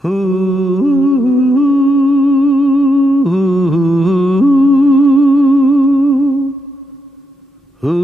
হু হু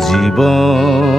জীবন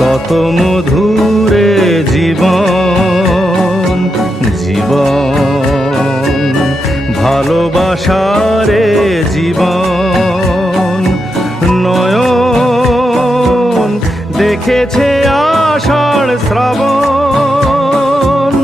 কত মধুরে জীবন জীবন। ভালোবাসারে জীবন, নয়ন। দেখেছে আষাঢ় শ্রাবণ,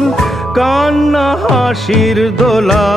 কান্না হাসির দোলা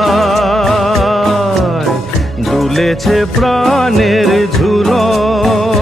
দুলেছে প্রাণের ঝুলন।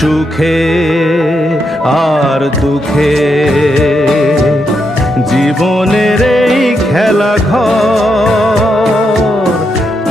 সুখে আর দুঃখে। জীবনের এই খেলা ঘর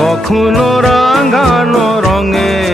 কখনো রাঙানো রঙে,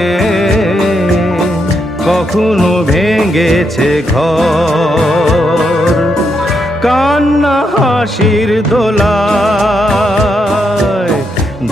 কখনো ভেঙেছে ঘর। কান্না হাসির দোলায়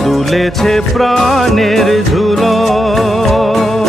দুলেছে প্রাণের ঝুলন।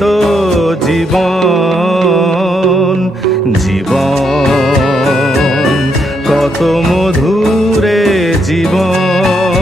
তো জীবন জীবন কত মধুরে জীবন।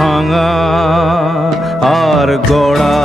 ভাঙা আর গড়া।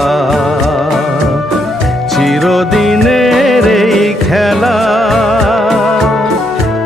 চিরদিনের এই খেলা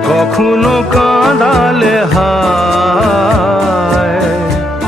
কখনো কাঁদালে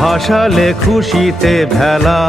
হাসালে খুশিতে ভেলা।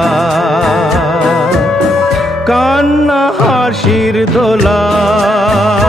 কান্না হাসির দোলায়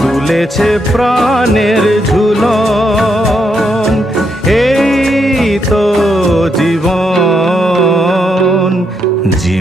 দুলেছে প্রাণের ঝুলন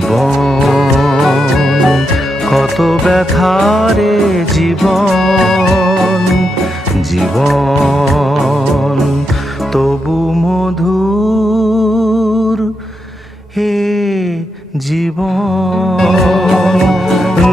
জীবন। কত ব্যথারে জীবন জীবন। তবু মধুর হে জীবন।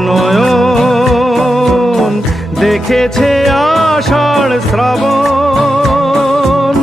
নয়ন দেখেছে আষাঢ় শ্রাবণ,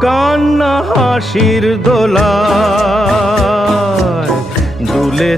কান্না হাসির দোলায়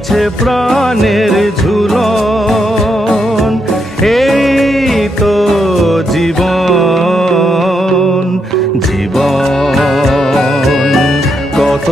দুলেছে প্রাণের ঝুলন। এই তো জীবন জীবন। কত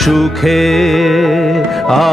সুখে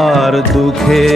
আর দুঃখে।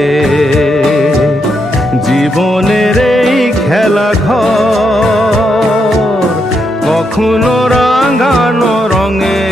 জীবনের এই খেলা ঘর কখনো রাঙানো রঙে,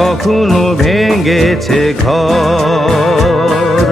কখনো ভেঙেছে ঘর।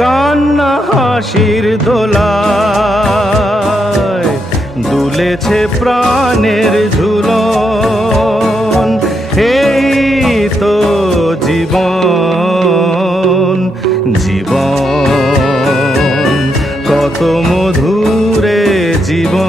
কান্না হাসির দোলা দুলেছে প্রাণের ঝুলন জীবন।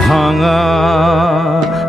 ভাঙা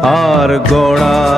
আর গড়া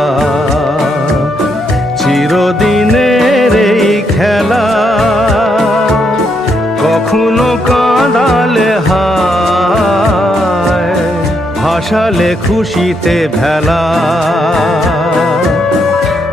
হাসালে খুশিতে ভেলা।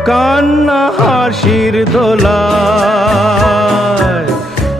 কান্না হাসির দোলায়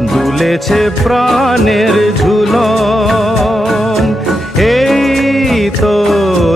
দুলেছে প্রাণের ঝুলন। এই তো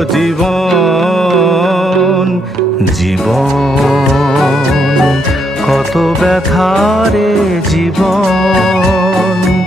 জীবন জীবন। কত ব্যথারে জীবন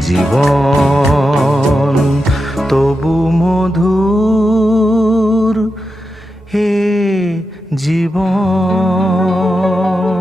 জীবন। তবু মধুর হে জীবন।